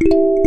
you